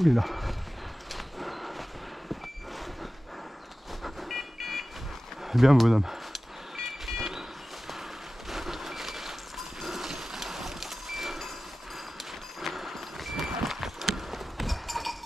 Oula. Bien, mon bonhomme.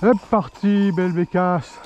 Hop, parti, belle bécasse.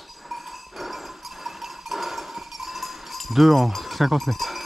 Deux en 50 mètres.